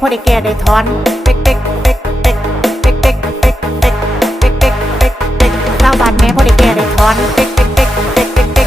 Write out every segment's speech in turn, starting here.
พอได้แก่ได้ถอนเป๊กเป๊กเป๊กเป๊กเป๊กเป๊กเป๊กเป๊กเป๊กเป๊กเป๊กเป๊กเต้าบานแม่พอได้แก่ได้ถอนเป๊กเป๊กเป๊กเป๊กเป๊ก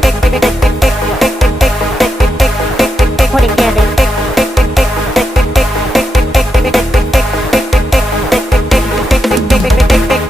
เป๊กเป๊กเป๊กเป๊กเป๊กเป๊กเป๊กเป๊กเป๊กเป๊กเป๊กเป๊กเป๊กพอได้แก่ได้เป๊กเป๊กเป๊กเป๊กเป๊กเป๊กเป๊กเป๊กเป๊กเป๊กเป๊กเป๊กเป๊กเป๊กเป๊กเป๊กเป๊กเป๊กเป๊ก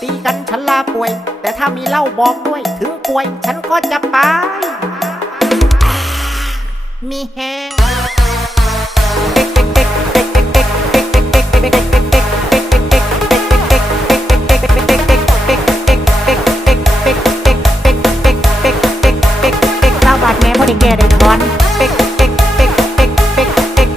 ตีกันฉันลาป่วย แต่ถ้ามีเหล้าบอกด้วยถึงป่วยฉันก็จะไปมีแฮ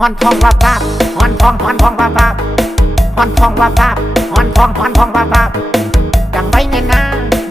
ฮอนทองว่าบ้าฮอนทองฮอนทองว่าบ้าฮอนทองว่าบ้าฮอนทองฮอนทองว่าบ้าดังไว้แน่นา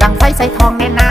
ดังไฟใส่ทองแน่นา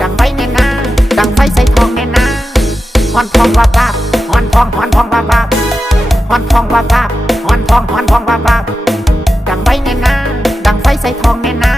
ดังไว้แน่นาดังไฟใส่ทองแน่นาฮอนทองว่าบ้าฮอนทองฮอนทองว่าบ้าฮอนทองว่าบ้าฮอนทองฮอนทองว่าบ้าดังไว้แน่นาดังไฟใส่ทองแน่นา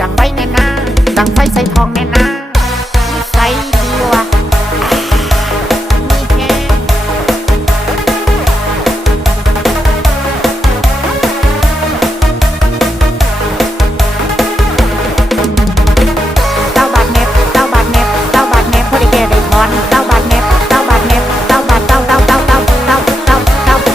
ดังไว้แน่นาดังไฟใส่ทองแน่นา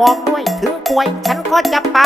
บอกด้วยถึงป่วย ฉันก็จะไป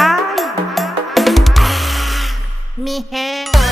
มีแฮง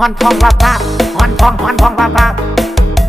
ฮอนทองว่าบ้าฮอนทองฮอนทองว่าบ้า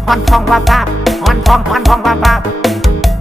ฮอนทองว่าบ้าฮอนทองฮอนทองว่าบ้า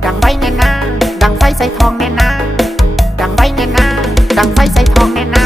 ดังไว้แน่นาดังไฟใส่ทองแน่นาดังไว้แน่นาดังไฟใส่ทองแน่นา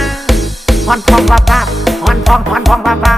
ฮอนทองว่าบ้าฮอนทองฮอนทองว่าบ้า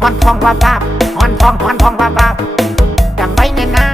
ฮอนทองว่าบ้าฮอนทองฮอนทองว่าบ้าดังไว้แน่นา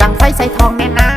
ดังไฟใส่ทองแน่นา